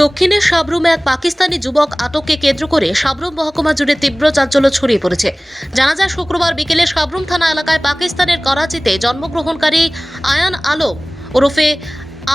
দক্ষিণের সাবরুমে এক পাকিস্তানি যুবক আটককে কেন্দ্র করে সাবরুম মহকুমা জুড়ে তীব্র চাঞ্চল্য ছড়িয়ে পড়েছে। জানা যায়, শুক্রবার বিকেলে সাবরুম থানা এলাকায় পাকিস্তানের করাচিতে জন্মগ্রহণকারী আয়ান আলম ওরফে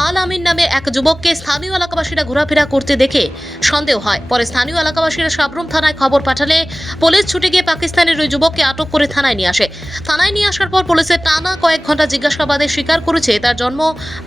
আল আমিন নামে এক যুবককে স্থানীয় এলাকাবাসীরা ঘোরাফেরা করতে দেখে সন্দেহ হয়। পরে স্থানীয় এলাকাবাসীরা সাবরুম থানায় খবর পাঠালে পুলিশ ছুটে গিয়ে পাকিস্তানের ওই যুবককে আটক করে থানায় নিয়ে আসে। থানায় নিয়ে আসার পর পুলিশের টানা কয়েক ঘণ্টা জিজ্ঞাসাবাদে স্বীকার করেছে, তার জন্ম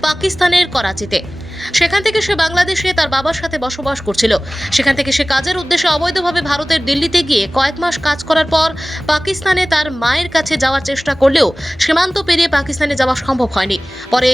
পাকিস্তানের করাচিতে। সেখান থেকে সে বাংলাদেশে তার বাবার সাথে বসবাস করছিল। সেখান থেকে সে কাজের উদ্দেশ্যে অবৈধভাবে ভারতের দিল্লিতে গিয়ে কয়েক মাস কাজ করার পর পাকিস্তানে তার মায়ের কাছে যাওয়ার চেষ্টা করলেও সীমান্ত পেরিয়ে পাকিস্তানে যাওয়া সম্ভব হয়নি। পরে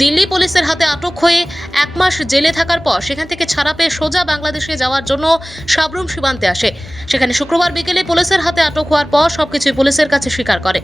দিল্লি পুলিশের হাতে আটক হয়ে এক মাস জেলে থাকার পর সেখান থেকে ছাড়া পেয়ে সোজা বাংলাদেশে যাওয়ার জন্য সাবরুম সীমান্তে আসে। সেখানে শুক্রবার বিকেলে পুলিশের হাতে আটক হওয়ার পর সবকিছুই পুলিশের কাছে স্বীকার করে।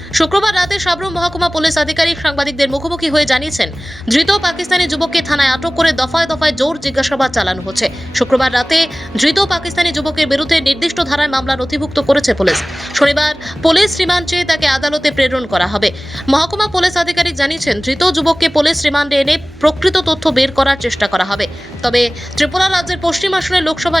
শুক্রবার রাতে সাবরুম মহকুমা পুলিশ আধিকারিক সাংবাদিকদের মুখোমুখি হয়ে জানিয়েছেন, ধৃত পাকিস্তানি যুবককে থানায় আটক করে দফায় দফায় জোর জিজ্ঞাসাবাদ চালানো হচ্ছে। শুক্রবার রাতে ধৃত পাকিস্তানি যুবকের বিরুদ্ধে নির্দিষ্ট ধারায় মামলা নথিভুক্ত করেছে পুলিশ। শনিবার পুলিশ রিমান্ড চেয়ে তাকে আদালতে প্রেরণ করা হবে। মহকুমা পুলিশ আধিকারিক জানিয়েছেন, ধৃত যুবককে পুলিশ রিমান্ডে এনে প্রকৃত তথ্য বের করার চেষ্টা করা হবে। তবে ত্রিপুরা রাজ্যের পশ্চিম আসনের লোকসভা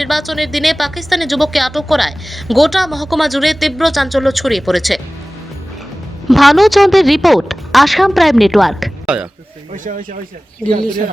নির্বাচনের দিনে পাকিস্তানি যুবককে আটক করায় গোটা মহকুমা জুড়ে তীব্র চাঞ্চল্য ছড়িয়ে পড়েছে। ভানুচন্দ্রের রিপোর্ট, আসাম প্রাইম নেটওয়ার্ক। आया? दिल्ली से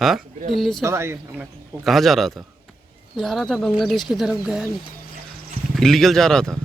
हाँ? दिल्ली से कहाँ जा रहा था? जा रहा था बांग्लादेश की तरफ़ गया नहीं। इलीगल जा रहा था?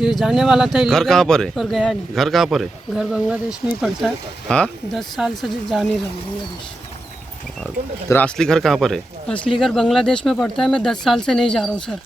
ये जाने वाला था घर कहाँ पर है? पर गया नहीं। घर कहाँ पर है? घर बांग्लादेश में ही पड़ता है। हाँ? दस साल से जा नहीं रहा हूँ बांग्लादेश। तेरा असली घर कहाँ पर है? असली घर बांग्लादेश में पड़ता है। मैं दस साल से नहीं जा रहा हूँ सर।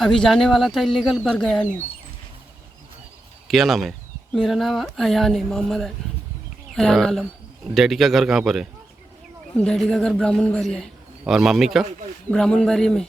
अभी जाने वाला था इलीगल पर गया नहीं क्या नाम है? मेरा नाम अयान है मोहम्मद अयान। आलम। डैडी का घर कहाँ पर है? डैडी का घर ब्राह्मण बारी है। और मम्मी का? ब्राह्मण बारी में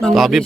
तो अभी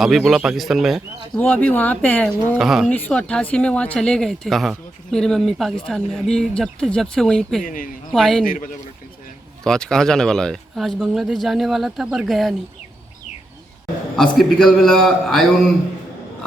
अभी बोला पाकिस्तान में है? वो अभी वहाँ पे है वो उन्नीस सौ अट्ठासी में वहाँ चले गए थे। कहाँ? मेरी मम्मी पाकिस्तान में। अभी जब तक जब से वहीं पे वो आए नहीं तो आज कहाँ जाने वाला है? आज बांग्लादेश जाने वाला था पर गया नहीं। आज के बिकल बेला आयोन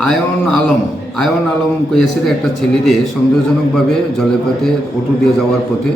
আয়ন আলম আয়ন আলম কইয়াসের একটা ছেলেরে সন্দেহজনকভাবে জলের পথে অটো দিয়ে যাওয়ার পথে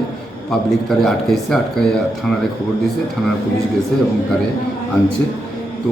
পাবলিক তারে আটকাইছে, আটকাইয়া থানারে খবর দিয়েছে থানার পুলিশ গেছে এবং তারে আনছে। তো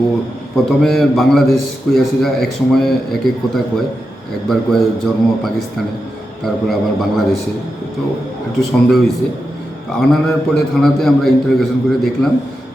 প্রথমে বাংলাদেশ কইয়াসিরা এক সময় এক এক কথা কয়, একবার কয় জন্ম পাকিস্তানে, তারপর আবার বাংলাদেশে। তো একটু সন্দেহ হয়েছে আনানোর পরে থানাতে আমরা ইন্টারোগেশন করে দেখলাম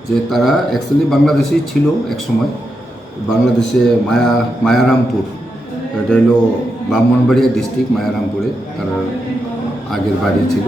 যে তারা অ্যাকচুয়ালি বাংলাদেশেই ছিল এক সময়। বাংলাদেশে মায়া, মায়ারামপুর। এটা হলো ব্রাহ্মণবাড়িয়া ডিস্ট্রিক্ট মায়ারামপুরে তার আগের বাড়ি ছিল।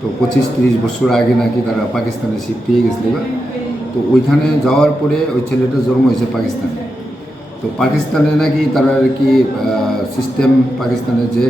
তো পঁচিশ, তিরিশ বছর আগে নাকি তারা পাকিস্তানে শিফট হয়ে গেছিল তো ওইখানে যাওয়ার পরে ওই ছেলেটার জন্ম হয়েছে পাকিস্তানে। তো পাকিস্তানে নাকি তারা আর কি সিস্টেম পাকিস্তানের যে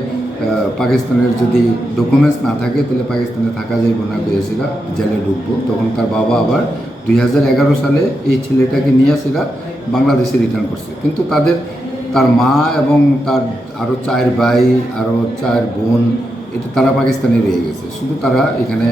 পাকিস্তানের যদি ডকুমেন্টস না থাকে, তাহলে পাকিস্তানে থাকা যাইব না কইয়াছিলা জেলে ঢুকবো। তখন তার বাবা আবার দুই হাজার এগারো সালে এই ছেলেটাকে নিয়ে আসিরা বাংলাদেশে রিটার্ন করছে। কিন্তু তাদের, তার মা এবং তার আরও চায়ের ভাই আরও চায়ের বোন, এটা তারা পাকিস্তানে রয়ে গেছে। শুধু তারা এখানে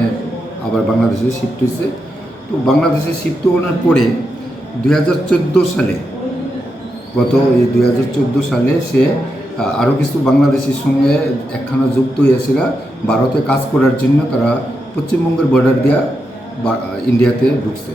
আবার বাংলাদেশে শিফট হয়েছে। তো বাংলাদেশে শিফট হওয়ার পরে দুই হাজার চোদ্দ সালে, গত এই দুই হাজার চোদ্দ সালে সে আরও কিছু বাংলাদেশের সঙ্গে একখানা যুক্ত হয়েছিল ভারতে কাজ করার জন্য তারা পশ্চিমবঙ্গের বর্ডার দিয়া ইন্ডিয়াতে ঢুকছে।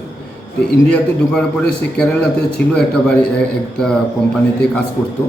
তো ইন্ডিয়াতে ঢোকার পরে সে কেরালাতে ছিল, একটা বাড়ি একটা কোম্পানিতে কাজ করতো।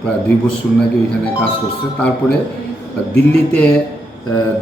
প্রায় দুই বছর নাকি ওইখানে কাজ করছে। তারপরে দিল্লিতে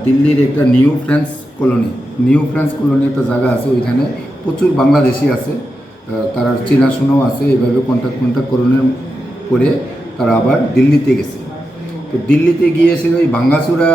দিল্লির একটা New France Colony, New France Colony একটা জায়গা আছে ওইখানে। প্রচুর বাংলাদেশি আছে। তারা চেনাশোনাও আছে। এইভাবে কন্ট্যাক্ট কন্ট্যাক্ট করণের করে তারা আবার দিল্লিতে গেছে। তো দিল্লিতে গিয়ে সে ওই ভাঙ্গাচুরা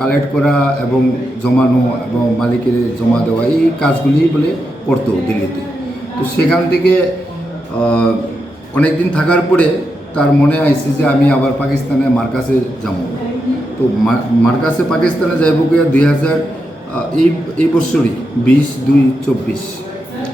কালেক্ট করা এবং জমানো এবং মালিকের জমা দেওয়া, এই কাজগুলি বলে করতো দিল্লিতে। তো সেখান থেকে অনেক দিন থাকার পরে তার মনে আইছে যে আমি আবার পাকিস্তানে মার্কাসে যাব। তো মা- মার কাছে পাকিস্তানে যাইব গিয়ে দুই হাজার এই এই বছরই বিশ দুই চব্বিশ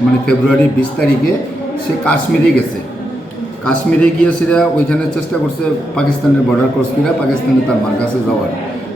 মানে ফেব্রুয়ারি বিশ তারিখে সে কাশ্মীরে গেছে। কাশ্মীরে গিয়ে সেটা ওইখানে চেষ্টা করছে পাকিস্তানের বর্ডার ক্রস করে পাকিস্তানে তার মার্কাসে যাওয়ার।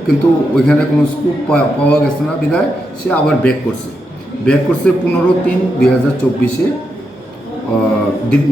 কিন্তু ওইখানে কোনো স্কুপ পাওয়া গেছে না, বিধায় সে আবার ব্যাক করছে। ব্যাক করছে পনেরো তিন দুই হাজার চব্বিশে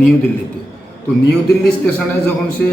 নিউ দিল্লিতে। তো নিউ দিল্লি স্টেশনে যখন সে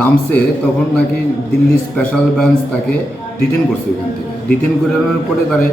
নামছে, তখন নাকি দিল্লি স্পেশাল ব্রাঞ্চ তাকে ডিটেন করছে ওইখান থেকে। ডিটেন করানোর পরে তারে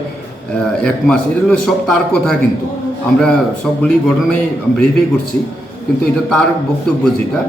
এক মাস, এটা হলো সব তার কথা কিন্তু। আমরা সবগুলি ঘটনাই ভেরিফাই করছি, কিন্তু এটা তার বক্তব্য যেটা।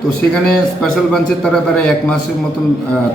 তো সেখানে স্পেশাল ব্রাঞ্চের তারা তারা এক মাসের মতন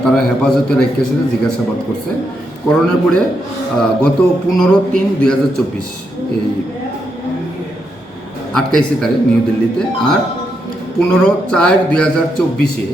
তারা হেফাজতে রেখেছিল, জিজ্ঞাসাবাদ করছে। করোনার পরে গত পনেরো তিন দুই হাজার চব্বিশ এই আটকাইছে তারে নিউ দিল্লিতে। আর পনেরো চার দুই হাজার চব্বিশে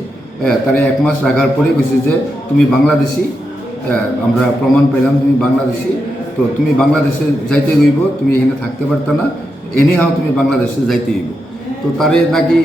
তারা এক মাস রাখার পরে কইছে যে, তুমি বাংলাদেশি। আমরা প্রমাণ পেলাম তুমি বাংলাদেশি। তো তুমি বাংলাদেশে যাইতে হইব, তুমি এখানে থাকতে পারতা না। এনে হাও তুমি বাংলাদেশে যাইতে হইব। তো তারে নাকি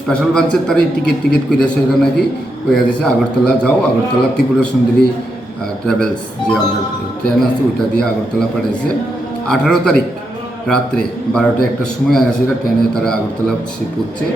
স্পেশাল ব্রাঞ্চের তারে টিকিট টিকিট করে সেটা নাকি কইয়া দিছে, আগরতলা যাও, আগরতলা ত্রিপুরা সুন্দরী ট্রাভেলস যে আমরা ট্রেন আছে, ওইটা দিয়ে আগরতলা পাঠাইছে। আঠারো তারিখ রাত্রে বারোটা একটার সময় আসেরা ট্রেনে তারা আগরতলা পড়ছে।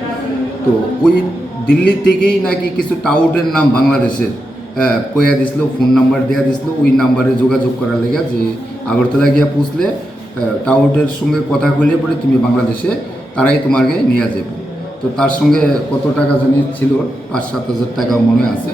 তো ওই দিল্লি থেকেই নাকি কিছু টাউটের নাম বাংলাদেশের কইয়া দিছিল ফোন নাম্বার দেওয়া দিছিল, ওই নাম্বারে যোগাযোগ করার লেগে যে আগরতলা গিয়া পুষলে টাউটের সঙ্গে কথা কইলে পরে তুমি বাংলাদেশে, তারাই তোমাকে নিয়ে যাবে তো তার সঙ্গে কত টাকা জানি ছিল, পাঁচ সাত হাজার টাকা মনে আছে।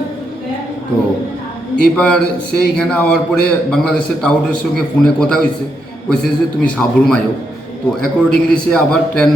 এবার সেইখানে আওয়ার পরে বাংলাদেশের টাউটের সঙ্গে ফোনে কথা হয়েছে। কইছে যে, তুমি সাবরুম আয়ো তো অ্যাকর্ডিংলি সে আবার ট্রেন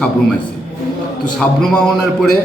সাবরুম আইছে। তো সাবরুম আওয়ানোর পরে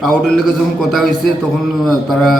টাউটের লোকের যখন কথা হয়েছে, তখন তারা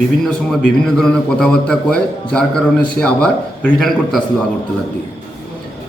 বিভিন্ন সময় বিভিন্ন ধরনের কথাবার্তা কয়, যার কারণে সে আবার রিটার্ন করতে আসলো আগরতলার দিকে।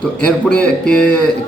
তো এরপরে কে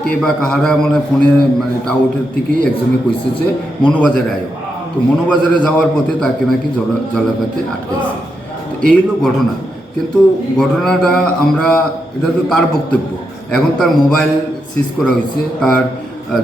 কে বা কাহারা মানে ফোনে মানে টাউটের থেকেই একজনে কইছে যে মনোবাজারে আয়ো তো মনোবাজারে যাওয়ার পথে তাকে নাকি জলা জলাপাতে আটকাইছে। তো এই হলো ঘটনা। কিন্তু ঘটনাটা আমরা, এটা তো তার বক্তব্য। এখন তার মোবাইল সিজ করা হয়েছে, তার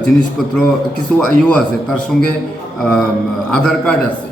জিনিসপত্র, কিছু ইও আছে, তার সঙ্গে আধার কার্ড আছে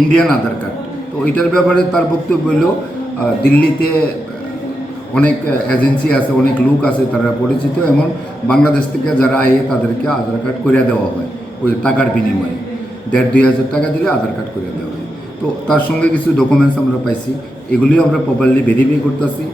ইন্ডিয়ান আধার কার্ড। তো এটার ব্যাপারে তার বক্তব্য হলো দিল্লিতে অনেক এজেন্সি আছে, অনেক লোক আছে, তারা পরিচিত, এমন বাংলাদেশ থেকে যারা আয়ে, তাদেরকে আধার কার্ড করে দেওয়া হয়, ওই টাকার বিনিময়ে। দেড় দুই হাজার টাকা দিলে আধার কার্ড করে দেওয়া হয়। তো তার সঙ্গে কিছু ডকুমেন্টস আমরা পাইছি। এগুলিও আমরা প্রপারলি ভেরিফাই করতেছি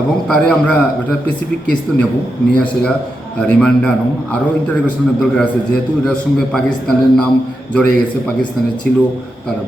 এবং তারে আমরা একটা স্পেসিফিক কেস তো নেব। নিয়ে আসেরা রিমান্ডে আনো। আরও ইন্টারভিউশনের দরকার আছে। যেহেতু এটার সঙ্গে পাকিস্তানের নাম জড়িয়ে গেছে, পাকিস্তানে ছিল, তার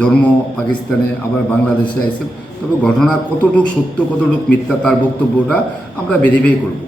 জন্ম পাকিস্তানে, আবার বাংলাদেশে আছে তবে ঘটনা কতটুকু সত্য, কতটুকু মিথ্যা, তার বক্তব্যটা আমরা ভেরিফাই করব।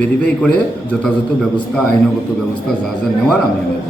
ভেরিফাই করে যথাযথ ব্যবস্থা, আইনগত ব্যবস্থা যা যা নেওয়ার আমরা নেব